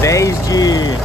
10 de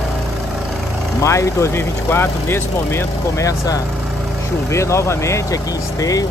maio de 2024. Nesse momento começa a chover novamente aqui em Esteio,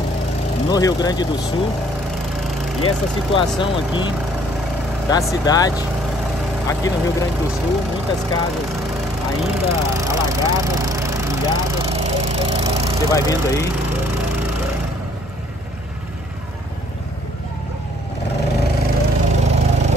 no Rio Grande do Sul. E essa situação aqui da cidade, aqui no Rio Grande do Sul, muitas casas ainda alagadas, milhadas. Você vai vendo aí.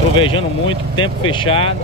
Trovejando muito, tempo fechado.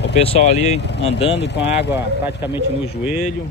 O pessoal ali andando com a água praticamente no joelho.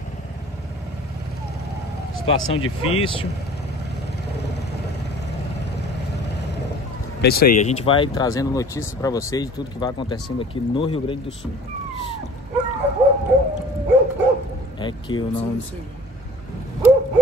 Situação difícil. É isso aí, a gente vai trazendo notícias para vocês de tudo que vai acontecendo aqui no Rio Grande do Sul. É que eu não.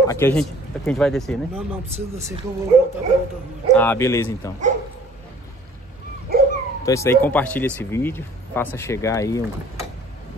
Aqui a gente, aqui a gente vai descer, né? Não, não precisa descer que eu vou voltar para outra rua. Ah, beleza então. Então é isso aí, compartilhe esse vídeo, faça chegar aí um,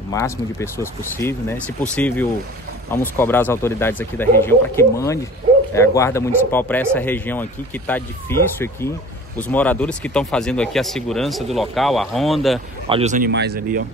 o máximo de pessoas possível, né? Se possível, vamos cobrar as autoridades aqui da região para que mande é, a guarda municipal para essa região aqui, que está difícil aqui os moradores que estão fazendo aqui a segurança do local, a ronda, olha os animais ali, ó.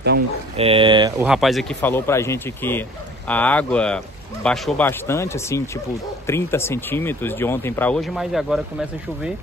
Então, é, o rapaz aqui falou pra gente que a água baixou bastante, assim, tipo 30 centímetros de ontem para hoje, mas agora começa a chover,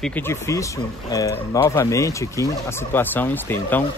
fica difícil é, novamente aqui a situação em Esteio. Então,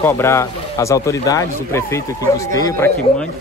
cobrar as autoridades, o prefeito aqui de Esteio, para que mande.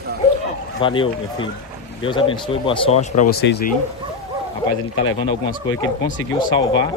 Valeu, meu filho. Deus abençoe, boa sorte para vocês aí rapaz ele tá levando algumas coisas que ele conseguiu salvar,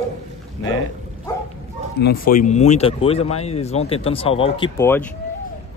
né? Não foi muita coisa, mas eles vão tentando salvar o que pode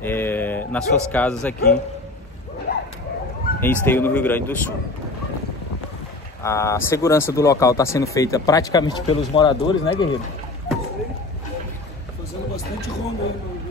é, nas suas casas aqui em Esteio, no Rio Grande do Sul. A segurança do local está sendo feita praticamente pelos moradores, né, Guerreiro? Fazendo bastante ronda aí,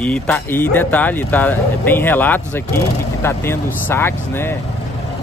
e, tá, e detalhe, tá, tem relatos aqui de que está tendo saques, né?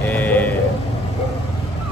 É,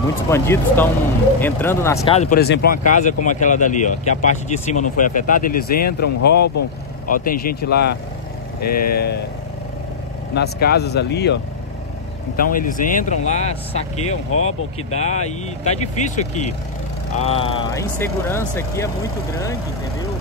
muitos bandidos estão entrando nas casas, por exemplo, uma casa como aquela dali, ó, que a parte de cima não foi afetada, eles entram, roubam, ó, tem gente lá é, nas casas ali, ó, então eles entram lá, saqueiam, roubam o que dá e tá difícil aqui. A insegurança aqui é muito grande, entendeu?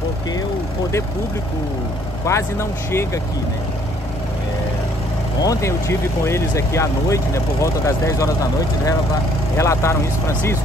Porque o poder público quase não chega aqui, né? Ontem eu tive com eles aqui à noite, né, por volta das 10 horas da noite, eles relataram isso, Francisco.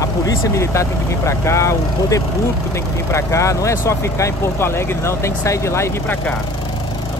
A polícia militar tem que vir para cá, o poder público tem que vir para cá, não é só ficar em Porto Alegre não, tem que sair de lá e vir para cá.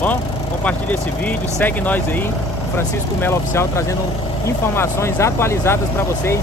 Bom? Compartilhe esse vídeo, segue nós aí, Francisco Melo Oficial trazendo informações atualizadas para vocês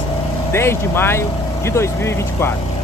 10 de maio de 2024.